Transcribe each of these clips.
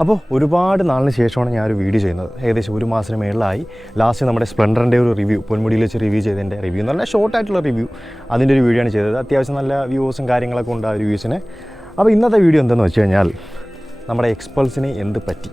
അപ്പോൾ ഒരുപാട് നാളിന് ശേഷമാണ് ഞാൻ ഒരു വീഡിയോ ചെയ്യുന്നത്. ഏകദേശം ഒരു മാസത്തിന് മേളിലായി. ലാസ്റ്റ് നമ്മുടെ സ്പ്ലെൻഡറിന്റെ ഒരു റിവ്യൂ പൊന്മുടിയിൽ വെച്ച് റിവ്യൂ ചെയ്തതിന്റെ റിവ്യൂ എന്ന് പറഞ്ഞാൽ ഷോർട്ട് ആയിട്ടുള്ള റിവ്യൂ അതിന്റെ ഒരു വീഡിയോ ആണ് ചെയ്തത്. അത്യാവശ്യം നല്ല വ്യൂസും കാര്യങ്ങളൊക്കെ ഉണ്ട് ആ റിവ്യൂസിന് അപ്പോൾ ഇന്നത്തെ വീഡിയോ എന്തെന്ന് വെച്ച് കഴിഞ്ഞാൽ നമ്മുടെ എക്സ്പൾസിന് എന്ത് പറ്റി?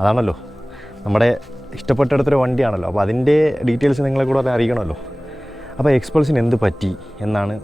അതാണല്ലോ. നമ്മുടെ ഇഷ്ടപ്പെട്ടെടുത്തൊരു വണ്ടിയാണല്ലോ. അപ്പോൾ അതിന്റെ ഡീറ്റെയിൽസ് നിങ്ങളെ കൂടെ അറിയിക്കണമല്ലോ. അപ്പോൾ എക്സ്പൾസിന് എന്ത് പറ്റി എന്നാണ്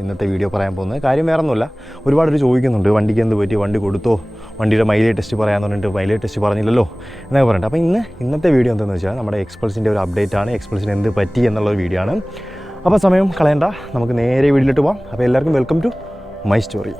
ഇന്നത്തെ വീഡിയോ പറയാൻ പോകുന്നത്. കാര്യം വേറെ ഒന്നുമില്ല ഒരുപാട് പേര് ചോദിക്കുന്നുണ്ട് വണ്ടിക്ക് എന്ത് പറ്റി? വണ്ടി കൊടുത്തോ? വണ്ടിയുടെ മൈലേജ് ടെസ്റ്റ് പറയാമെന്ന് പറഞ്ഞിട്ട് മൈലേജ് ടെസ്റ്റ് പറഞ്ഞില്ലല്ലോ? എന്നൊക്കെ പറഞ്ഞിട്ട്. അപ്പോൾ ഇന്ന് ഇന്നത്തെ വീഡിയോ എന്താണെന്ന് വെച്ചാൽ നമ്മുടെ എക്സ്പൾസിന്റെ ഒരു അപ്ഡേറ്റ് ആണ് എക്സ്പൾസിന് എന്ത് പറ്റി എന്നുള്ളൊരു വീഡിയോ ആണ്. അപ്പോൾ സമയം കളയണ്ട നമുക്ക് നേരെ വീട്ടിലോട്ട് പോകാം അപ്പോൾ എല്ലാവർക്കും വെൽക്കം ടു മൈ സ്റ്റോറി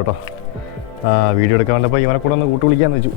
വേറെ കേട്ടോ വീഡിയോ എടുക്കാൻ വേണ്ടപ്പോൾ ഇവനെ കൂടെ ഒന്ന് കൂട്ടു വിളിക്കാന്ന് വെച്ചു.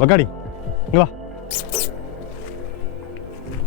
ബക്കാടി വാ.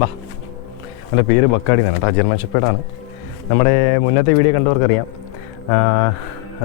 വാ. എന്റെ പേര് ബക്കാടി എന്നാണ് കേട്ടോ ജർമ്മൻ ഷെപ്പേഡാണ്. നമ്മുടെ മുന്നത്തെ വീഡിയോ കണ്ടവർക്കറിയാം.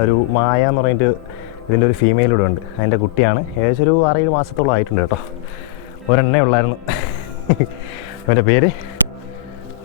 ഒരു മായ എന്ന് പറഞ്ഞിട്ട് ഇതിന്റെ ഒരു ഫീമെയിൽ ഉണ്ട്. അതിന്റെ കുട്ടിയാണ്. ഏകദേശം ഒരു ആറേഴ് മാസത്തോളം ആയിട്ടുണ്ട് കേട്ടോ. ഒരെണ്ണേ ഉള്ളായിരുന്നു. അവന്റെ പേര്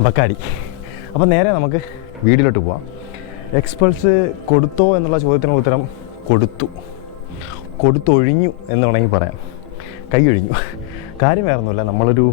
ബക്കാടി അപ്പോൾ നേരെ നമുക്ക് വീഡിയോയിലോട്ട് പോവാം. എക്സ്പൾസ് കൊടുത്തോ എന്നുള്ള ചോദ്യത്തിന് ഉത്തരം കൊടുത്തു. കൊടുത്തൊഴിഞ്ഞു എന്ന് വേണമെങ്കിൽ പറയാം. കൈ ഒഴിഞ്ഞു. കാര്യം വേറെ ഒന്നുമില്ല നമ്മളൊരു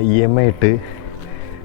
ഇ എം ഐ ഇട്ട്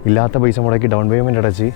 ഇല്ലാത്ത പൈസ മുടക്കി ഡൗൺ പേയ്മെന്റ് അടച്ച്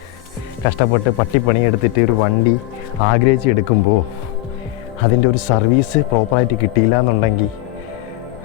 കഷ്ടപ്പെട്ട് പട്ടിപ്പണി എടുത്തിട്ട് ഒരു വണ്ടി ആഗ്രഹിച്ച് എടുക്കുമ്പോൾ അതിന്റെ ഒരു സർവീസ് പ്രോപ്പറായിട്ട് കിട്ടിയില്ല എന്നുണ്ടെങ്കിൽ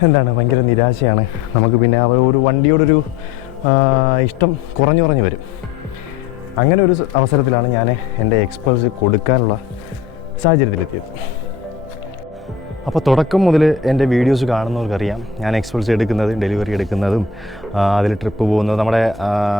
എന്താണ്? ഭയങ്കര നിരാശയാണ്. നമുക്ക് പിന്നെ ഒരു വണ്ടിയോടൊരു ഇഷ്ടം കുറഞ്ഞു കുറഞ്ഞു വരും. അങ്ങനെ ഒരു അവസരത്തിലാണ് ഞാൻ എന്റെ എക്സ്പ്രസ് കൊടുക്കാനുള്ള സാഹചര്യത്തിലെത്തിയത്. അപ്പോൾ തുടക്കം മുതൽ എന്റെ വീഡിയോസ് കാണുന്നവർക്കറിയാം. ഞാൻ എക്സ്പ്രസ് എടുക്കുന്നതും ഡെലിവറി എടുക്കുന്നതും അതിൽ ട്രിപ്പ് പോകുന്നതും നമ്മുടെ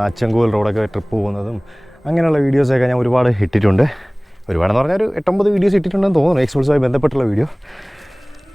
അച്ചങ്കോൽ റോഡൊക്കെ ട്രിപ്പ് പോകുന്നതും അങ്ങനെയുള്ള വീഡിയോസൊക്കെ ഞാൻ ഒരുപാട് ഇട്ടിട്ടുണ്ട്. ഒരുപാടെന്ന് പറഞ്ഞാൽ ഒരു എട്ടൊമ്പത് വീഡിയോസ് ഇട്ടിട്ടുണ്ടെന്ന് തോന്നുന്നു എക്സ്പ്രസുമായി ബന്ധപ്പെട്ടുള്ള വീഡിയോ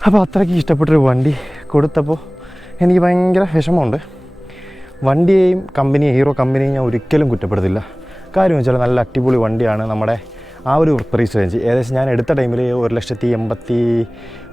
അപ്പോൾ അത്രയ്ക്ക് ഇഷ്ടപ്പെട്ടൊരു വണ്ടി കൊടുത്തപ്പോൾ എനിക്ക് ഭയങ്കര വിഷമമുണ്ട്. വണ്ടിയെയും കമ്പനിയെ ഹീറോ കമ്പനിയെ ഞാൻ ഒരിക്കലും കുറ്റപ്പെടുത്തില്ല. കാര്യം വെച്ചാൽ നല്ല അടിപൊളി വണ്ടിയാണ് നമ്മുടെ ആ ഒരു പ്രൈസ് റേഞ്ച് ഏകദേശം ഞാൻ എടുത്ത ടൈമിൽ ഒരു ലക്ഷത്തി എൺപത്തി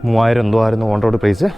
മൂവായിരം എന്തോ ആയിരുന്നു ഓൺ റോഡ് പ്രൈസ്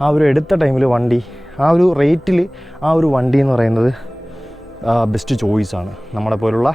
ആ ഒരു എടുത്ത ടൈമിൽ വണ്ടി ആ ഒരു റേറ്റിൽ ആ ഒരു വണ്ടി എന്ന് പറയുന്നത് ബെസ്റ്റ് ചോയ്സാണ് നമ്മളെ പോലുള്ള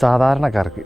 സാധാരണക്കാർക്ക്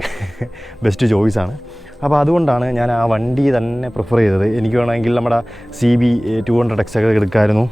ബെസ്റ്റ് ചോയ്സാണ് അപ്പോൾ അതുകൊണ്ടാണ് ഞാൻ ആ വണ്ടി തന്നെ പ്രിഫർ ചെയ്തത്. എനിക്ക് വേണമെങ്കിൽ നമ്മുടെ C B two hundred X ഒക്കെ എടുക്കാമായിരുന്നു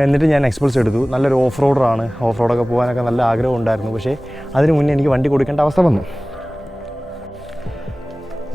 എന്നിട്ട് ഞാൻ എക്സ്പൾസ് എടുത്തു. നല്ലൊരു ഓഫ് റോഡറാണ് ഓഫ് റോഡൊക്കെ പോകാനൊക്കെ നല്ല ആഗ്രഹം ഉണ്ടായിരുന്നു. പക്ഷേ അതിന് മുന്നേ എനിക്ക് വണ്ടി കൊടുക്കേണ്ട അവസ്ഥ വന്നു.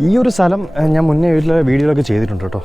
ഈ ഒരു സ്ഥലം ഞാൻ മുന്നേ വീട്ടിലെ വീഡിയോയിലൊക്കെ ചെയ്തിട്ടുണ്ട് കേട്ടോ.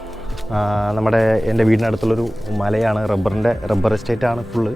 നമ്മുടെ എന്റെ വീടിനടുത്തുള്ളൊരു മലയാണ് റബ്ബറിന്റെ റബ്ബർ എസ്റ്റേറ്റ് ആണ് ഫുള്ള്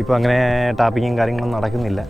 ഇപ്പോൾ അങ്ങനെ ടാപ്പിങ്ങും കാര്യങ്ങളൊന്നും നടക്കുന്നില്ല.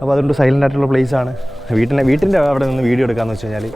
അപ്പോൾ അതുകൊണ്ട് സൈലന്റ് ആയിട്ടുള്ള ആണ്. വീട്ടിന്റെ വീട്ടിന്റെ അവിടെ നിന്ന് വീഡിയോ എടുക്കാമെന്ന് വെച്ച് കഴിഞ്ഞാൽ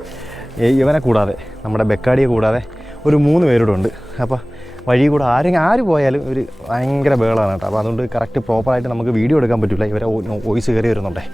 ഇവനെ കൂടാതെ നമ്മുടെ ബെക്കാടിയെ കൂടാതെ ഒരു മൂന്ന് പേരോടുണ്ട് അപ്പോൾ വഴി കൂടെ ആരെങ്കിലും ആര് പോയാലും ഒരു ഭയങ്കര ബേളാണ് കേട്ടോ. അപ്പോൾ അതുകൊണ്ട് കറക്റ്റ് പ്രോപ്പറായിട്ട് നമുക്ക് വീഡിയോ എടുക്കാൻ പറ്റില്ല ഇവരെ വോയിസ് കയറി വരുന്നുണ്ടേ.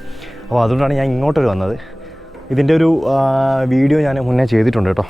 അപ്പോൾ അതുകൊണ്ടാണ് ഞാൻ ഇങ്ങോട്ട് വന്നത്. ഇതിന്റെ ഒരു വീഡിയോ ഞാൻ മുന്നേ ചെയ്തിട്ടുണ്ട് കേട്ടോ.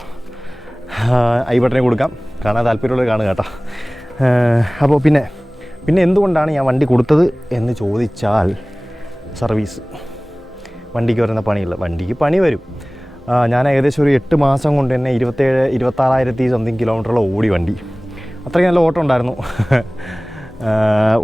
ഐ ബട്ടനെ കൊടുക്കാം. കാണാൻ താല്പര്യമുള്ളത് കാണുക കേട്ടോ. അപ്പോൾ പിന്നെ പിന്നെ എന്തുകൊണ്ടാണ് ഞാൻ വണ്ടി കൊടുത്തത് എന്ന് ചോദിച്ചാൽ സർവീസ് വണ്ടിക്ക് വരുന്ന പണിയില്ല. വണ്ടിക്ക് പണി വരും. ഞാൻ ഏകദേശം ഒരു എട്ട് മാസം കൊണ്ട് തന്നെ ഇരുപത്തേഴ് ഇരുപത്താറായിരത്തി സംതിങ് കിലോമീറ്ററുള്ള ഓടി വണ്ടി. അത്രയ്ക്ക് നല്ല ഓട്ടം ഉണ്ടായിരുന്നു.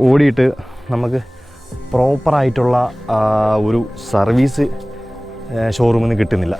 ഓടിയിട്ട് നമുക്ക് പ്രോപ്പറായിട്ടുള്ള ഒരു സർവീസ് ഷോറൂമിൽ നിന്ന് കിട്ടുന്നില്ല.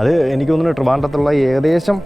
അത് എനിക്ക് തോന്നുന്നു ട്രിവാൻഡ്രത്തുള്ള ഏകദേശം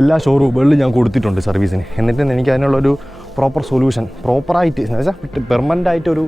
എല്ലാ ഷോറൂമുകളിലും ഞാൻ കൊടുത്തിട്ടുണ്ട് സർവീസിന് എന്നിട്ടും എനിക്ക് അതിനുള്ളൊരു പ്രോപ്പർ സൊല്യൂഷൻ പ്രോപ്പറായിട്ട് എന്ന് വെച്ചാൽ പെർമനന്റ് ആയിട്ടൊരു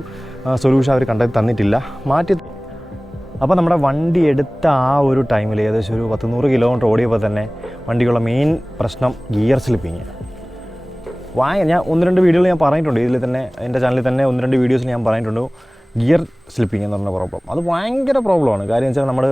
സൊല്യൂഷൻ അവർ കണ്ടെത്തി തന്നിട്ടില്ല. മാറ്റി അപ്പോൾ നമ്മുടെ വണ്ടി എടുത്ത ആ ഒരു ടൈമിൽ ഏകദേശം ഒരു പത്ത് നൂറ് കിലോമീറ്റർ ഓടിയപ്പോൾ തന്നെ വണ്ടിക്കുള്ള മെയിൻ പ്രശ്നം ഗിയർ സ്ലിപ്പിങ് വായ ഞാൻ ഒന്ന് രണ്ട് വീഡിയോയിൽ ഞാൻ പറഞ്ഞിട്ടുണ്ട്. ഇതിൽ തന്നെ എന്റെ ചാനലിൽ തന്നെ ഒന്ന് രണ്ട് വീഡിയോസിൽ ഞാൻ പറഞ്ഞിട്ടുണ്ട്. ഗിയർ സ്ലിപ്പിംഗ് എന്ന് പറഞ്ഞ പ്രോബ്ലം അത് ഭയങ്കര പ്രോബ്ലമാണ് കാര്യം വെച്ചാൽ നമ്മൾ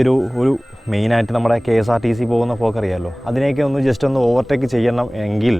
ഒരു ഒരു മെയിനായിട്ട് നമ്മുടെ K S R T C പോകുന്ന പോക്കറിയാമല്ലോ അതിനെയൊക്കെ ഒന്ന് ജസ്റ്റ് ഒന്ന് ഓവർടേക്ക് ചെയ്യണം എങ്കിൽ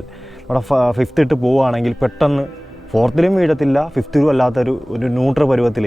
നമ്മുടെ ഫിഫ്ത്ത് ഇട്ട് പോവുകയാണെങ്കിൽ പെട്ടെന്ന് ഫോർത്തിലും വീഴത്തില്ല ഫിഫ്ത്തിലും അല്ലാത്തൊരു ഒരു ന്യൂട്രൽ പരുവത്തിൽ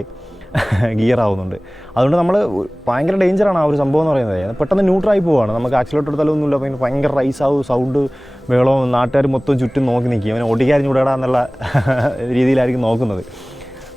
ഗിയർ ആവുന്നുണ്ട് അതുകൊണ്ട് നമ്മൾ ഭയങ്കര ഡേഞ്ചറാണ് ആ ഒരു സംഭവം എന്ന് പറയുന്നത്. പെട്ടെന്ന് ന്യൂട്രായി പോവാണ്. നമുക്ക് ആക്സിലേറ്റർ എടുത്താലൊന്നുമില്ല അപ്പോൾ ഭയങ്കര റൈസ് ആവും സൗണ്ട് വേളവും നാട്ടുകാർ മൊത്തം ചുറ്റും നോക്കി നിൽക്കും. അവനെ ഓടിക്കാരും ചൂടാടാ എന്നുള്ള രീതിയിലായിരിക്കും നോക്കുന്നത്.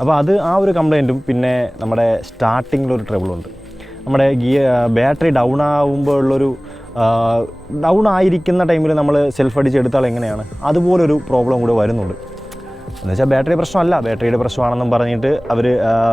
അപ്പോൾ അത് ആ ഒരു കംപ്ലൈന്റും പിന്നെ നമ്മുടെ സ്റ്റാർട്ടിങ്ങിലൊരു ട്രബിളുണ്ട്. നമ്മുടെ ഗിയ ബാറ്ററി ഡൗൺ ആകുമ്പോൾ ഉള്ളൊരു ഡൗൺ ആയിരിക്കുന്ന ടൈമിൽ നമ്മൾ സെൽഫ് അടിച്ച് എടുത്താൽ എങ്ങനെയാണ്? അതുപോലൊരു പ്രോബ്ലം കൂടെ വരുന്നുണ്ട്. എന്നുവെച്ചാൽ ബാറ്ററി പ്രശ്നമല്ല. ബാറ്ററിയുടെ പ്രശ്നമാണെന്നും പറഞ്ഞിട്ട് അവർ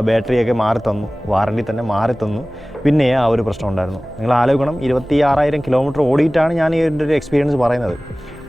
ബാറ്ററിയൊക്കെ മാറി തന്നു. വാറണ്ടി തന്നെ മാറി തന്നു. പിന്നെ ആ ഒരു പ്രശ്നം ഉണ്ടായിരുന്നു. നിങ്ങൾ ആലോചിക്കണം ഇരുപത്തി ആറായിരം കിലോമീറ്റർ ഓടിയിട്ടാണ് ഞാൻ ഈ ഒരു എക്സ്പീരിയൻസ് പറയുന്നത്.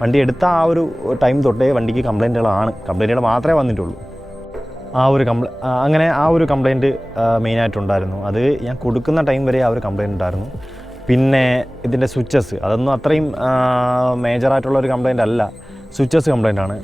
വണ്ടി എടുത്ത ആ ഒരു ടൈം തൊട്ടേ വണ്ടിക്ക് കംപ്ലൈന്റുകളാണ് കംപ്ലൈന്റുകൾ മാത്രമേ വന്നിട്ടുള്ളൂ. ആ ഒരു കംപ്ല അങ്ങനെ ആ ഒരു കംപ്ലൈന്റ് മെയിനായിട്ടുണ്ടായിരുന്നു അത് ഞാൻ കൊടുക്കുന്ന ടൈം വരെ ആ ഒരു കംപ്ലൈന്റ് ഉണ്ടായിരുന്നു. പിന്നെ ഇതിന്റെ സ്വിച്ചസ് അതൊന്നും അത്രയും മേജറായിട്ടുള്ള ഒരു കംപ്ലൈന്റ് അല്ല. സ്വിച്ചസ് കംപ്ലൈന്റ് ആണ്.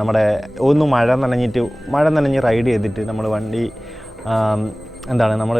നമ്മുടെ ഒന്ന് മഴ നനഞ്ഞിട്ട് മഴ നനഞ്ഞ് റൈഡ് ചെയ്തിട്ട് നമ്മൾ വണ്ടി എന്താണ് നമ്മൾ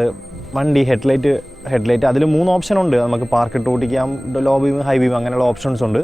വണ്ടി ഹെഡ്ലൈറ്റ് ഹെഡ്ലൈറ്റ് അതിൽ മൂന്ന് ഓപ്ഷൻ ഉണ്ട്. നമുക്ക് പാർക്ക് ഇട്ട് ഓടിക്കാം ലോ ബീം ഹൈ ബീം അങ്ങനെയുള്ള ഓപ്ഷൻസ് ഉണ്ട്.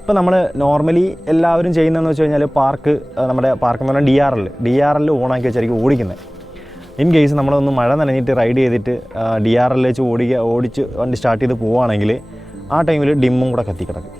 ഇപ്പോൾ നമ്മൾ നോർമലി എല്ലാവരും ചെയ്യുന്നതെന്ന് വെച്ച് കഴിഞ്ഞാൽ പാർക്ക് നമ്മുടെ പാർക്ക് എന്ന് പറഞ്ഞാൽ D R L D R L ഓണാക്കി വെച്ചായിരിക്കും ഓടിക്കുന്നത് ഇൻ കേസ് നമ്മളൊന്ന് മഴ നനഞ്ഞിട്ട് റൈഡ് ചെയ്തിട്ട് ഡി ആർ എൽ വെച്ച് ഓടിക്കുക ഓടിച്ച് വണ്ടി സ്റ്റാർട്ട് ചെയ്ത് പോവുകയാണെങ്കിൽ ആ ടൈമിൽ ഡിമ്മും കൂടെ കത്തി കിടക്കും.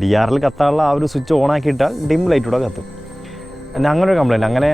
ഡി ആറിൽ കത്താനുള്ള ആ ഒരു സ്വിച്ച് ഓണാക്കിയിട്ടാൽ ഡിം ലൈറ്റ് കൂടെ കത്തും. അങ്ങനെ ഒരു കംപ്ലയിന്റ് അങ്ങനെ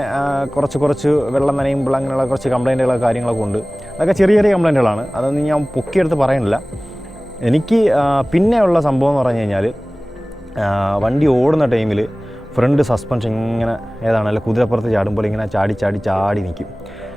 കുറച്ച് കുറച്ച് വെള്ളം നനയുമ്പോൾ അങ്ങനെയുള്ള കുറച്ച് കംപ്ലയിന്റുകളോ കാര്യങ്ങളൊക്കെ ഉണ്ട്. അതൊക്കെ ചെറിയ ചെറിയ കംപ്ലയിന്റുകളാണ് അതൊന്നും ഞാൻ പൊക്കിയെടുത്ത് പറയുന്നില്ല. എനിക്ക് പിന്നെ പിന്നെയുള്ള സംഭവം എന്ന് പറഞ്ഞു കഴിഞ്ഞാൽ വണ്ടി ഓടുന്ന ടൈമിൽ ഫ്രണ്ട് സസ്പെൻഷൻ ഇങ്ങനെ ഏതാണ് അല്ല കുതിരപ്പുറത്ത് ചാടുമ്പോൾ ഇങ്ങനെ ചാടി ചാടി ചാടി നിൽക്കും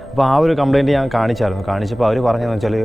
അപ്പോൾ ആ ഒരു കംപ്ലയിന്റ് ഞാൻ കാണിച്ചായിരുന്നു. കാണിച്ചപ്പോൾ അവർ പറഞ്ഞതെന്ന് വെച്ചാൽ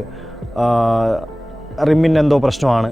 റിമ്മിന് എന്തോ പ്രശ്നമാണ്.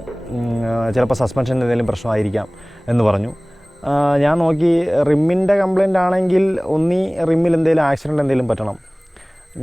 ചിലപ്പോൾ സസ്പെൻഷൻ എന്തെങ്കിലും പ്രശ്നമായിരിക്കാം എന്ന് പറഞ്ഞു. ഞാൻ നോക്കി റിമ്മിന്റെ കംപ്ലയിന്റ് ആണെങ്കിൽ ഒന്നീ റിമ്മിൽ എന്തെങ്കിലും ആക്സിഡന്റ് എന്തെങ്കിലും പറ്റണം.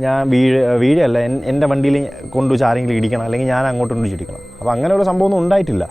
ഞാൻ വീഴ വീഴല്ല എന്റെ വണ്ടിയിൽ കൊണ്ടുവച്ച് ആരെങ്കിലും ഇടിക്കണം അല്ലെങ്കിൽ ഞാൻ അങ്ങോട്ട് കൊണ്ടുവച്ച് ഇടിക്കണം. അപ്പോൾ അങ്ങനെ ഒരു സംഭവമൊന്നും ഉണ്ടായിട്ടില്ല.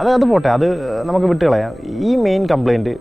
അത് അത് പോട്ടെ അത് നമുക്ക് വിട്ടുകളയാം ഈ മെയിൻ കംപ്ലയിന്റ്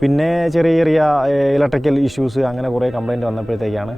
പിന്നെ ചെറിയ ചെറിയ ഇലക്ട്രിക്കൽ ഇഷ്യൂസ് അങ്ങനെ കുറേ കംപ്ലയിന്റ് വന്നപ്പോഴത്തേക്കാണ്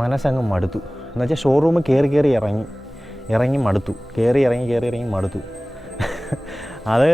മനസ്സങ്ങ് മടുത്തു. എന്നുവെച്ചാൽ ഷോറൂമിൽ കയറി കയറി ഇറങ്ങി. ഇറങ്ങി മടുത്തു. കയറി ഇറങ്ങി കയറി ഇറങ്ങി മടുത്തു. അത്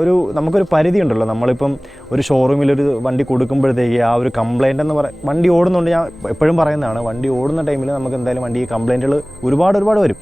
ഒരു നമുക്കൊരു പരിധി ഉണ്ടല്ലോ. നമ്മളിപ്പം ഒരു ഷോറൂമിൽ ഒരു വണ്ടി കൊടുക്കുമ്പോഴത്തേക്ക് ആ ഒരു കംപ്ലൈന്റ് എന്ന് പറ വണ്ടി ഓടുന്നുണ്ട് ഞാൻ എപ്പോഴും പറയുന്നതാണ്. വണ്ടി ഓടുന്ന ടൈമിൽ നമുക്ക് എന്തായാലും വണ്ടി കംപ്ലൈന്റുകൾ ഒരുപാട് ഒരുപാട് വരും.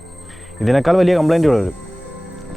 ഇതിനേക്കാൾ വലിയ കംപ്ലൈന്റുകൾ വരും.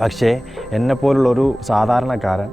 പക്ഷേ എന്നെപ്പോലുള്ളൊരു സാധാരണക്കാരൻ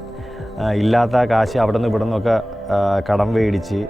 ഇല്ലാത്ത കാശ് അവിടെ നിന്ന് ഇവിടെ നിന്നൊക്കെ കടം മേടിച്ച്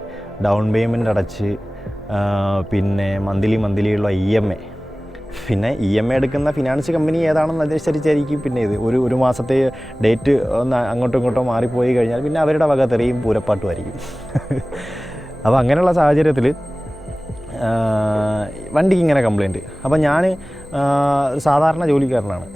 ഡൗൺ പേയ്മെന്റ് അടച്ച് പിന്നെ മന്ത്ലി മന്ത്ലിയുള്ള ഇ എം എ പിന്നെ ഇ എം എ എടുക്കുന്ന ഫിനാൻസ് കമ്പനി ഏതാണെന്ന് അനുസരിച്ചായിരിക്കും പിന്നെ ഇത് ഒരു ഒരു മാസത്തെ ഡേറ്റ് ഒന്ന് അങ്ങോട്ടും ഇങ്ങോട്ടും മാറിപ്പോയി കഴിഞ്ഞാൽ പിന്നെ അവരുടെ വക തെറിയും പൂരപ്പാട്ടുമായിരിക്കും അപ്പോൾ അങ്ങനെയുള്ള സാഹചര്യത്തിൽ വണ്ടിക്ക് ഇങ്ങനെ കംപ്ലയിന്റ് അപ്പോൾ ഞാൻ സാധാരണ ജോലിക്കാരനാണ്.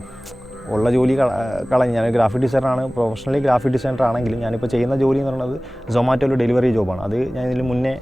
ഉള്ള ജോലി കള കളഞ്ഞ് ഞാൻ ഗ്രാഫിക് ഡിസൈനറാണ് പ്രൊഫഷണലി ഗ്രാഫിക് ഡിസൈനർ ആണെങ്കിലും ഞാനിപ്പോൾ ചെയ്യുന്ന ജോലി എന്ന് പറയുന്നത് സൊമാറ്റോയിൽ ഡെലിവറി ജോബാണ് അത് ഞാൻ ഇതിന് മുന്നേ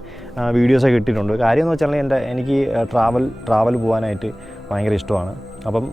വീഡിയോസൊക്കെ ഇട്ടിട്ടുണ്ട്. കാര്യം എന്ന് വെച്ചാൽ എന്റെ എനിക്ക് ട്രാവൽ ട്രാവൽ പോകാനായിട്ട് ഭയങ്കര ഇഷ്ടമാണ്. അപ്പം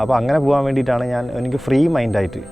അപ്പോൾ അങ്ങനെ പോകാൻ വേണ്ടിയിട്ടാണ് ഞാൻ എനിക്ക് ഫ്രീ മൈൻഡായിട്ട്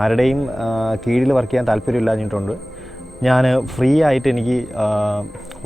ആരുടെയും കീഴിൽ വർക്ക് ചെയ്യാൻ താല്പര്യമില്ലാഞ്ഞിട്ടുണ്ട്. ഞാൻ ഫ്രീ ആയിട്ട് എനിക്ക്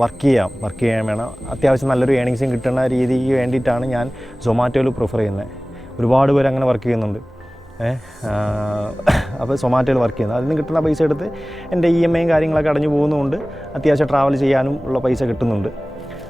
വർക്ക് ചെയ്യാം വർക്ക് ചെയ്യാൻ വേണം. അത്യാവശ്യം നല്ലൊരു ഏണിങ്സും കിട്ടുന്ന രീതിക്ക് വേണ്ടിയിട്ടാണ് ഞാൻ സൊമാറ്റോയിൽ പ്രിഫർ ചെയ്യുന്നത്. ഒരുപാട് പേര് അങ്ങനെ വർക്ക് ചെയ്യുന്നുണ്ട്. അപ്പോൾ സൊമാറ്റോയിൽ വർക്ക് ചെയ്യുന്നത്. അതിൽ നിന്ന് കിട്ടുന്ന പൈസ എടുത്ത് എന്റെ ഇ എം ഐയും കാര്യങ്ങളൊക്കെ അടഞ്ഞു പോകുന്നതുകൊണ്ട് അത്യാവശ്യം ട്രാവൽ ചെയ്യാനും ഉള്ള പൈസ കിട്ടുന്നുണ്ട്.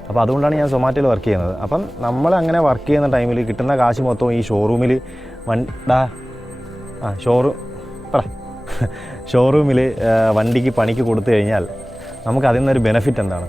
അപ്പോൾ അതുകൊണ്ടാണ് ഞാൻ സൊമാറ്റോയിൽ വർക്ക് ചെയ്യുന്നത്. അപ്പം നമ്മൾ അങ്ങനെ വർക്ക് ചെയ്യുന്ന ടൈമിൽ കിട്ടുന്ന കാശ് മൊത്തം ഈ ഷോറൂമിൽ വണ്ടാ ആ ഷോറൂം പറ. ഷോറൂമിൽ വണ്ടിക്ക് പണിക്ക് കൊടുത്തു കഴിഞ്ഞാൽ നമുക്ക് അതിൽ നിന്നൊരു ബെനഫിറ്റ് എന്താണ്?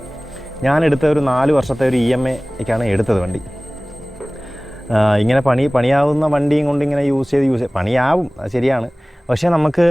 ഞാൻ എടുത്ത ഒരു നാല് വർഷത്തെ ഒരു ഇ എം എക്കാണ് എടുത്തത് വണ്ടി. ഇങ്ങനെ പണി പണിയാവുന്ന വണ്ടിയും കൊണ്ട് ഇങ്ങനെ യൂസ് ചെയ്ത് യൂസ് ചെയ്ത് പണിയാവും ശരിയാണ്. പക്ഷേ നമുക്ക്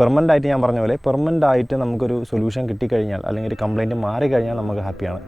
പെർമനന്റ് ആയിട്ട് ഞാൻ പറഞ്ഞ പോലെ പെർമനന്റ് ആയിട്ട് നമുക്കൊരു സൊല്യൂഷൻ കിട്ടിക്കഴിഞ്ഞാൽ അല്ലെങ്കിൽ ഒരു കംപ്ലയിന്റ് മാറിക്കഴിഞ്ഞാൽ നമുക്ക് ഹാപ്പിയാണ്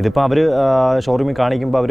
ഇതിപ്പോൾ അവർ ഷോറൂമിൽ കാണിക്കുമ്പോൾ അവർ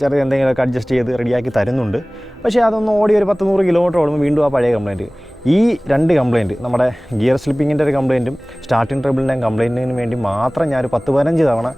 ചെറിയ എന്തെങ്കിലുമൊക്കെ അഡ്ജസ്റ്റ് ചെയ്ത് റെഡിയാക്കി തരുന്നുണ്ട്. പക്ഷേ അതൊന്ന് ഓടി ഒരു പത്ത് നൂറ് കിലോമീറ്റർ ഓടുമ്പോൾ വീണ്ടും ആ പഴയ കംപ്ലയിന്റ് ഈ രണ്ട് കംപ്ലയിന്റ് നമ്മുടെ ഗിയർ സ്ലിപ്പിങ്ങിന്റെ ഒരു കംപ്ലയിന്റും സ്റ്റാർട്ടിംഗ് ട്രബിളിന്റെ കംപ്ലയിന്റിന് വേണ്ടി മാത്രം ഞാൻ ഒരു പത്ത് പതിനഞ്ച് തവണ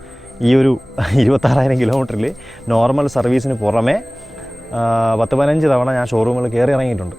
ഈ ഒരു ഇരുപത്താറായിരം കിലോമീറ്ററിൽ നോർമൽ സർവീസിന് പുറമേ പത്ത് പതിനഞ്ച് തവണ ഞാൻ ഷോറൂമിൽ കയറി ഇറങ്ങിയിട്ടുണ്ട്.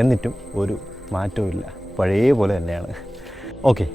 എന്നിട്ടും ഒരു മാറ്റവും ഇല്ല പഴയ പോലെ തന്നെയാണ്. ഓക്കെ.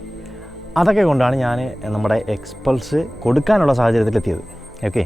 അതൊക്കെ കൊണ്ടാണ് ഞാൻ നമ്മുടെ എക്സ്പൾസ് കൊടുക്കാനുള്ള സാഹചര്യത്തിലെത്തിയത്. ഓക്കെ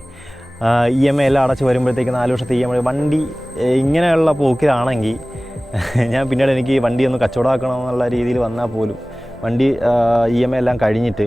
ഇ എം ഐ എല്ലാം അടച്ച് വരുമ്പോഴത്തേക്ക് നാല് വർഷത്തെ ഇ എം ഐ വണ്ടി ഇങ്ങനെയുള്ള പോക്കിലാണെങ്കിൽ ഞാൻ പിന്നീട് എനിക്ക് വണ്ടി ഒന്ന് കച്ചവടമാക്കണമെന്നുള്ള രീതിയിൽ വന്നാൽ പോലും വണ്ടി ഇ എം ഐ എല്ലാം കഴിഞ്ഞിട്ട്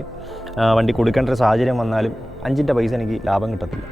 വണ്ടി കൊടുക്കേണ്ട ഒരു സാഹചര്യം വന്നാലും അഞ്ചിന്റെ പൈസ എനിക്ക് ലാഭം കിട്ടത്തില്ല.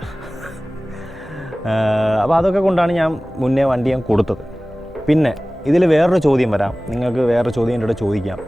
അപ്പോൾ അതൊക്കെ കൊണ്ടാണ് ഞാൻ മുന്നേ വണ്ടി ഞാൻ കൊടുത്തത്. പിന്നെ ഇതിൽ വേറൊരു ചോദ്യം വരാം. നിങ്ങൾക്ക് വേറൊരു ചോദ്യം എന്റെ ചോദിക്കാം.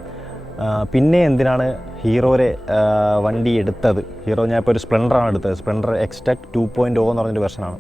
പിന്നെ എന്തിനാണ് ഹീറോരെ ആ, വണ്ടി എടുത്തത്. ഹീറോ ഞാൻ ഇപ്പോൾ ഒരു സ്പ്ലെൻഡറാണ് എടുത്തത്. Splendor Xtec two point O എന്ന് പറഞ്ഞൊരു വെർഷനാണ്.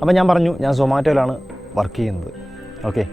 അപ്പോൾ ഞാൻ പറഞ്ഞു ഞാൻ സൊമാറ്റോയിലാണ് വർക്ക് ചെയ്യുന്നത്. ഓക്കെ.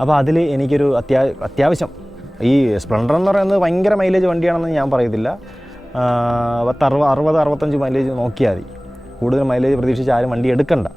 അപ്പോൾ അതിൽ എനിക്കൊരു അത്യാ അത്യാവശ്യം. ഈ സ്പ്ലെൻഡർ എന്ന് പറയുന്നത് ഭയങ്കര മൈലേജ് വണ്ടിയാണെന്ന് ഞാൻ പറയത്തില്ല. പത്ത് അറുപത് അറുപത് അറുപത്തഞ്ച് മൈലേജ് നോക്കിയാൽ മതി. കൂടുതൽ മൈലേജ് പ്രതീക്ഷിച്ച് ആരും വണ്ടി എടുക്കണ്ട.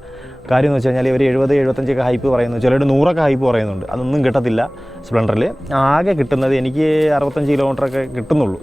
കാര്യം എന്ന് വെച്ച് കഴിഞ്ഞാൽ ഇവർ എഴുപത് എഴുപത്തഞ്ചൊക്കെ ഹൈപ്പ് പറയുന്നു. ചിലർ നൂറൊക്കെ ഹൈപ്പ് പറയുന്നുണ്ട്. അതൊന്നും കിട്ടത്തില്ല സ്പ്ലെൻഡറിൽ ആകെ കിട്ടുന്നത് എനിക്ക് അറുപത്തഞ്ച് കിലോമീറ്ററൊക്കെ കിട്ടുന്നുള്ളൂ.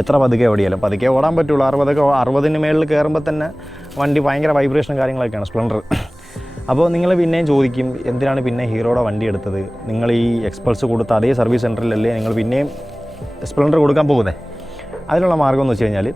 എത്ര പതുക്കെ ഓടിയാലും. പതുക്കെ ഓടാൻ പറ്റുള്ളൂ. അറുപതൊക്കെ അറുപതിന് മേളിൽ കയറുമ്പോൾ തന്നെ വണ്ടി ഭയങ്കര വൈബ്രേഷനും കാര്യങ്ങളൊക്കെയാണ് സ്പ്ലെൻഡർ. അപ്പോൾ നിങ്ങൾ പിന്നെയും ചോദിക്കും എന്തിനാണ് പിന്നെ ഹീറോയുടെ വണ്ടി എടുത്തത്? നിങ്ങൾ ഈ എക്സ്പൾസ് കൊടുത്ത അതേ സർവീസ് സെന്ററിലല്ലേ നിങ്ങൾ പിന്നെയും സ്പ്ലെൻഡർ കൊടുക്കാൻ പോകുന്നത് അതിനുള്ള മാർഗം എന്ന് വെച്ച് കഴിഞ്ഞാൽ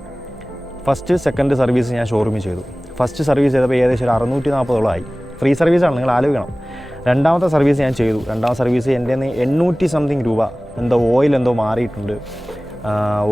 ഫസ്റ്റ് സെക്കൻഡ് സർവീസ് ഞാൻ ഷോറൂമിൽ ചെയ്തു. ഫസ്റ്റ് സർവീസ് ചെയ്തപ്പോൾ ഏകദേശം ഒരു അറുന്നൂറ്റി നാൽപ്പതോളം ആയി ഫ്രീ സർവീസാണ് നിങ്ങൾ ആലോചിക്കണം. രണ്ടാമത്തെ സർവീസ് ഞാൻ ചെയ്തു. രണ്ടാമത്തെ സർവീസ് എന്റെ എണ്ണൂറ്റി സംതിങ് രൂപ എന്തോ ഓയിൽ എന്തോ മാറിയിട്ടുണ്ട്.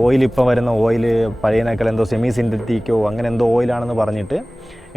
ഓയിൽ ഇപ്പം വരുന്ന ഓയിൽ പഴയനേക്കാൾ എന്തോ സെമി സിന്തറ്റിക്കോ അങ്ങനെ എന്തോ ഓയിലാണെന്ന് പറഞ്ഞിട്ട്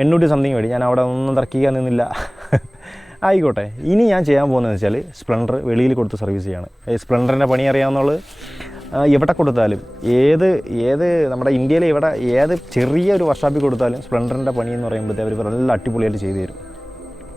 എണ്ണൂറ്റി സംതിങ് മേടി ഞാൻ അവിടെ ഒന്നും തർക്കിക്കാൻ നിന്നില്ല. ആയിക്കോട്ടെ. ഇനി ഞാൻ ചെയ്യാൻ പോകുന്നതെന്ന് വെച്ചാൽ സ്പ്ലണ്ടർ വെളിയിൽ കൊടുത്ത് സർവീസ് ചെയ്യാണ്. ഈ സ്പ്ലെൻഡറിന്റെ പണി അറിയാവുന്നത് എവിടെ കൊടുത്താലും ഏത് ഏത് നമ്മുടെ ഇന്ത്യയിലെ ഇവിടെ ഏത് ചെറിയ ഒരു വർഷാപ്പിൽ കൊടുത്താലും സ്പ്ലെൻഡറിന്റെ പണി എന്ന് പറയുമ്പോഴത്തേ അവർ നല്ല അടിപൊളിയായിട്ട് ചെയ്തു തരും.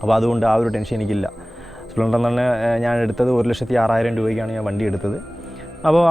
അപ്പോൾ അതുകൊണ്ട് ആ ഒരു ടെൻഷൻ എനിക്കില്ല. സ്പ്ലെൻഡർ തന്നെ ഞാൻ എടുത്തത് ഒരു ലക്ഷത്തി ആറായിരം രൂപയ്ക്കാണ് ഞാൻ വണ്ടി എടുത്തത്. അപ്പോൾ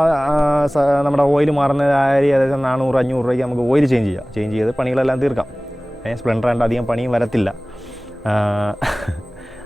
നമ്മുടെ ഓയിൽ മാറുന്ന ഏകദേശം നാനൂറ് അഞ്ഞൂറ് രൂപയ്ക്ക് നമുക്ക് ഓയിൽ ചേഞ്ച് ചെയ്യാം. ചേഞ്ച് ചെയ്ത് പണികളെല്ലാം തീർക്കാം. സ്പ്ലെൻഡർ ആണ്ട് അധികം പണിയും വരത്തില്ല.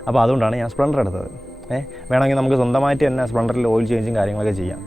അപ്പോൾ അതുകൊണ്ടാണ് ഞാൻ സ്പ്ലെൻഡർ എടുത്തത്. ഏഹ് വേണമെങ്കിൽ നമുക്ക് സ്വന്തമായിട്ട് തന്നെ സ്പ്ലെൻഡറിൽ ഓയിൽ ചേഞ്ചും കാര്യങ്ങളൊക്കെ ചെയ്യാം.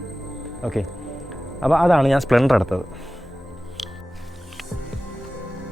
ഓക്കെ. അപ്പോൾ അതാണ് ഞാൻ സ്പ്ലെൻഡർ എടുത്തത്.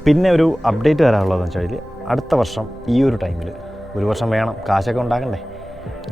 പിന്നെ ഒരു അപ്ഡേറ്റ് തരാനുള്ളതെന്ന് വെച്ചാൽ അടുത്ത വർഷം ഈ ഒരു ടൈമിൽ ഒരു വർഷം വേണം കാശൊക്കെ ഉണ്ടാക്കണ്ടേ?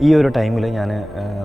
ഈ ഒരു ടൈമിൽ ഞാൻ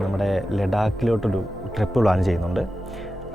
നമ്മുടെ ലഡാക്കിലോട്ടൊരു ട്രിപ്പ് പ്ലാൻ ചെയ്യുന്നുണ്ട്.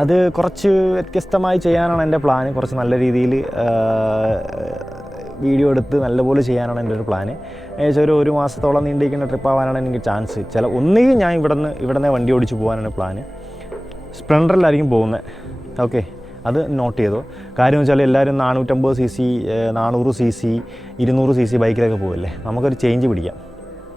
അത് കുറച്ച് വ്യത്യസ്തമായി ചെയ്യാനാണ് എന്റെ പ്ലാന്. കുറച്ച് നല്ല രീതിയിൽ വീഡിയോ എടുത്ത് നല്ലപോലെ ചെയ്യാനാണ് എന്റെ ഒരു പ്ലാന്. ഏകദേശം ഒരു ഒരു മാസത്തോളം നീണ്ടിരിക്കുന്ന ട്രിപ്പ് ആവാനാണ് എനിക്ക് ചാൻസ്. ചില ഒന്നുകിൽ ഞാൻ ഇവിടെ നിന്ന് ഇവിടെ നിന്ന് വണ്ടി ഓടിച്ച് പോകാനാണ് പ്ലാന്. സ്പ്ലെൻഡറിലായിരിക്കും പോകുന്നത്. ഓക്കെ അത് നോട്ട് ചെയ്തു. കാര്യം വെച്ചാൽ എല്ലാവരും നാനൂറ്റമ്പത് സി സി നാനൂറ് സി സി ഇരുന്നൂറ് സി സി ബൈക്കിലൊക്കെ പോകല്ലേ നമുക്കൊരു ചേഞ്ച് പിടിക്കാം.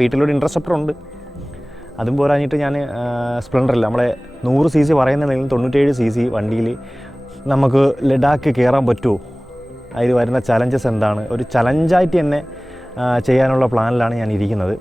വീട്ടിലൊരു ഇൻട്രസെപ്റ്റർ ഉണ്ട്. അതും പോരാഞ്ഞിട്ട് ഞാൻ സ്പ്ലെൻഡറില്ല നമ്മളെ നൂറ് സി സി പറയുന്നുണ്ടെങ്കിലും തൊണ്ണൂറ്റേഴ് സി സി വണ്ടിയിൽ നമുക്ക് ലഡാക്ക് കയറാൻ പറ്റുമോ അതിൽ വരുന്ന ചലഞ്ചസ് എന്താണ്? ഒരു ചലഞ്ചായിട്ട് തന്നെ ചെയ്യാനുള്ള പ്ലാനിലാണ് ഞാൻ ഇരിക്കുന്നത്.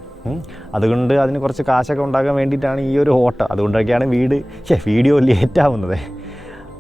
അതുകൊണ്ട് അതിന് കുറച്ച് കാശൊക്കെ ഉണ്ടാക്കാൻ വേണ്ടിയിട്ടാണ് ഈ ഒരു ഓട്ടം. അതുകൊണ്ടൊക്കെയാണ് വീട് ഷേ വീഡിയോ ലേറ്റ് ആവുന്നത്.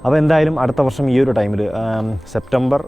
അപ്പോൾ എന്തായാലും അടുത്ത വർഷം ഈ ഒരു ടൈമിൽ September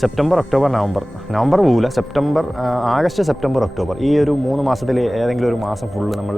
September October November. November പോകില്ല സെപ്റ്റംബർ ആഗസ്റ്റ് സെപ്റ്റംബർ ഒക്ടോബർ. ഈ ഒരു മൂന്ന് മാസത്തിൽ ഏതെങ്കിലും ഒരു മാസം ഫുള്ള് നമ്മൾ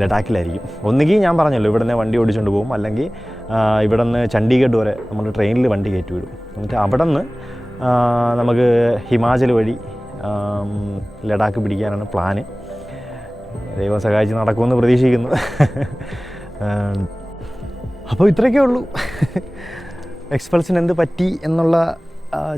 ലഡാക്കിലായിരിക്കും. ഒന്നുകിൽ ഞാൻ പറഞ്ഞല്ലോ ഇവിടെ നിന്ന് വണ്ടി ഓടിച്ചുകൊണ്ട് പോകും. അല്ലെങ്കിൽ ഇവിടെ നിന്ന് ചണ്ഡീഗഡ് വരെ നമ്മൾ ട്രെയിനിൽ വണ്ടി കയറ്റി വിടും എന്നിട്ട് അവിടെ നിന്ന് നമുക്ക് ഹിമാചൽ വഴി ലഡാക്ക് പിടിക്കാനാണ് പ്ലാന്. ദൈവം സഹായിച്ച് നടക്കുമെന്ന് പ്രതീക്ഷിക്കുന്നു. അപ്പോൾ ഇത്രയൊക്കെ ഉള്ളൂ. എക്സ്പൾസിന് എന്ത് പറ്റി എന്നുള്ള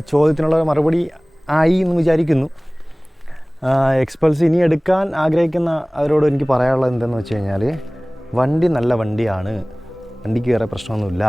ചോദ്യത്തിനുള്ള മറുപടി ആയി എന്ന് വിചാരിക്കുന്നു. എക്സ്പൾസ് ഇനി എടുക്കാൻ ആഗ്രഹിക്കുന്ന അവരോട് എനിക്ക് പറയാനുള്ളത് എന്തെന്ന് വെച്ച് കഴിഞ്ഞാൽ വണ്ടി നല്ല വണ്ടിയാണ്. വണ്ടിക്ക് വേറെ പ്രശ്നമൊന്നുമില്ല.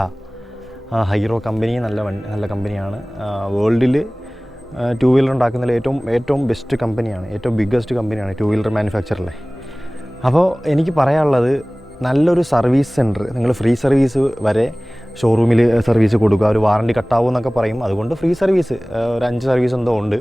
ഹൈറോ കമ്പനി നല്ല വണ്ടി നല്ല കമ്പനിയാണ്. വേൾഡിൽ ടു വീലർ ഉണ്ടാക്കുന്നതിൽ ഏറ്റവും ഏറ്റവും ബെസ്റ്റ് കമ്പനിയാണ് ഏറ്റവും ബിഗ്ഗസ്റ്റ് കമ്പനിയാണ് ടു വീലർ മാനുഫാക്ചറിലെ അപ്പോൾ എനിക്ക് പറയാനുള്ളത് നല്ലൊരു സർവീസ് സെന്റർ നിങ്ങൾ ഫ്രീ സർവീസ് വരെ ഷോറൂമിൽ സർവീസ് കൊടുക്കുക. ഒരു വാറണ്ടി കട്ടാവും എന്നൊക്കെ പറയും. അതുകൊണ്ട് ഫ്രീ സർവീസ് ഒരു അഞ്ച് സർവീസ് എന്തോ ഉണ്ട്.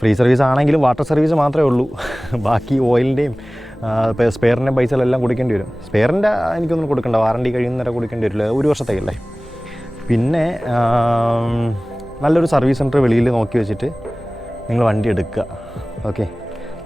ഫ്രീ സർവീസ് ആണെങ്കിലും വാട്ടർ സർവീസ് മാത്രമേ ഉള്ളൂ. ബാക്കി ഓയിലിന്റെയും സ്പെയറിന്റെ പൈസകളെല്ലാം കൊടുക്കേണ്ടി വരും. സ്പെയറിന്റെ എനിക്കൊന്നും കൊടുക്കണ്ട വാറണ്ടി കഴിയുന്നവരെ കൊടുക്കേണ്ടി വരില്ല. ഒരു വർഷത്തേക്കല്ലേ. പിന്നെ നല്ലൊരു സർവീസ് സെന്റർ വെളിയിൽ നോക്കി വെച്ചിട്ട് നിങ്ങൾ വണ്ടി എടുക്കുക. ഓക്കെ?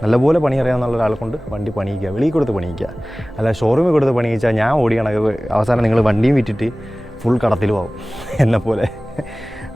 നല്ലപോലെ പണി അറിയാവുന്ന ഒരാളെ കൊണ്ട് വണ്ടി പണിയിക്കുക വെളിയിൽ കൊടുത്ത് പണിയിക്കുക. അല്ല ഷോറൂമിൽ കൊടുത്ത് പണിയിച്ചാൽ ഞാൻ ഓടിയാണ് അവസാനം നിങ്ങൾ വണ്ടിയും വിറ്റിട്ട് ഫുൾ കടത്തിലുമാവും എന്നെപ്പോലെ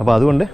അപ്പോൾ അതുകൊണ്ട്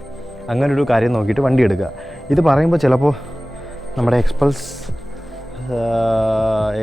അങ്ങനൊരു കാര്യം നോക്കിയിട്ട് വണ്ടി എടുക്കുക. ഇത് പറയുമ്പോൾ ചിലപ്പോൾ നമ്മുടെ എക്സ്പൾസ്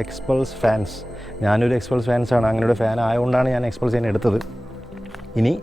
എക്സ്പൾസ് ഫാൻസ് ഞാനൊരു എക്സ്പൾസ് ഫാൻസാണ് അങ്ങനെ ഒരു ഫാൻ ആയതുകൊണ്ടാണ് ഞാൻ എക്സ്പൾസ് ചെയ്യാൻ എടുത്തത്. ഇനി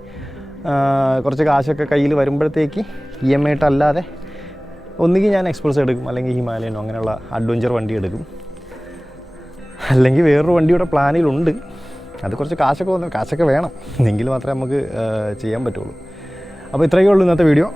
കുറച്ച് കാശൊക്കെ കയ്യിൽ വരുമ്പോഴത്തേക്ക് ഇ എം ഐ ആയിട്ടല്ലാതെ ഒന്നുകിൽ ഞാൻ എക്സ്പ്രസ് എടുക്കും അല്ലെങ്കിൽ ഹിമാലയനോ അങ്ങനെയുള്ള അഡ്വഞ്ചർ വണ്ടി എടുക്കും. അല്ലെങ്കിൽ വേറൊരു വണ്ടിയുടെ പ്ലാനിലുണ്ട്. അത് കുറച്ച് കാശൊക്കെ വന്നു കാശൊക്കെ വേണം. എങ്കിൽ മാത്രമേ നമുക്ക് ചെയ്യാൻ പറ്റുള്ളൂ. അപ്പോൾ ഇത്രയേ ഉള്ളൂ ഇന്നത്തെ വീഡിയോ.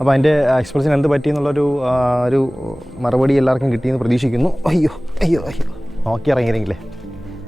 അപ്പോൾ അതിന്റെ എക്സ്പ്രസിന് എന്ത് പറ്റി എന്നുള്ളൊരു ഒരു മറുപടി എല്ലാവർക്കും കിട്ടിയെന്ന് പ്രതീക്ഷിക്കുന്നു. അയ്യോ അയ്യോ അയ്യോ. നോക്കി ഇറങ്ങിയിരുന്നെങ്കിലേ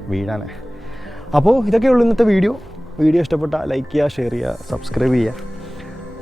വീഴാനേ. അപ്പോൾ ഇതൊക്കെ ഉള്ളൂ ഇന്നത്തെ വീഡിയോ. വീഡിയോ ഇഷ്ടപ്പെട്ടാൽ ലൈക്ക് ചെയ്യുക ഷെയർ ചെയ്യുക സബ്സ്ക്രൈബ് ചെയ്യുക.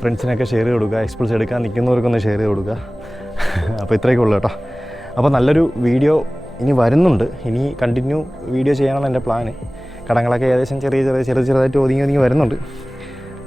ഫ്രണ്ട്സിനൊക്കെ ഷെയർ ചെയ്ത് കൊടുക്കുക എക്സ്പ്രസ് എടുക്കാൻ നിൽക്കുന്നവർക്കൊന്ന് ഷെയർ ചെയ്ത് കൊടുക്കുക. അപ്പോൾ ഇത്രയൊക്കെ ഉള്ളൂ കേട്ടോ. അപ്പോൾ നല്ലൊരു വീഡിയോ ഇനി വരുന്നുണ്ട്. ഇനി കണ്ടിന്യൂ വീഡിയോ ചെയ്യാനാണ് എന്റെ പ്ലാന് കടങ്ങളൊക്കെ ഏകദേശം ചെറിയ ചെറിയ ചെറിയ ചെറുതായിട്ട് ഒതുങ്ങി ഒതുങ്ങി വരുന്നുണ്ട്.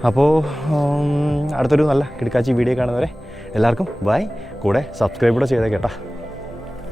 അപ്പോൾ അടുത്തൊരു നല്ല കിടക്കാച്ചി വീഡിയോ കാണുന്നവരെ എല്ലാവർക്കും ബൈ കൂടെ സബ്സ്ക്രൈബ് കൂടെ ചെയ്തേക്കേട്ടാ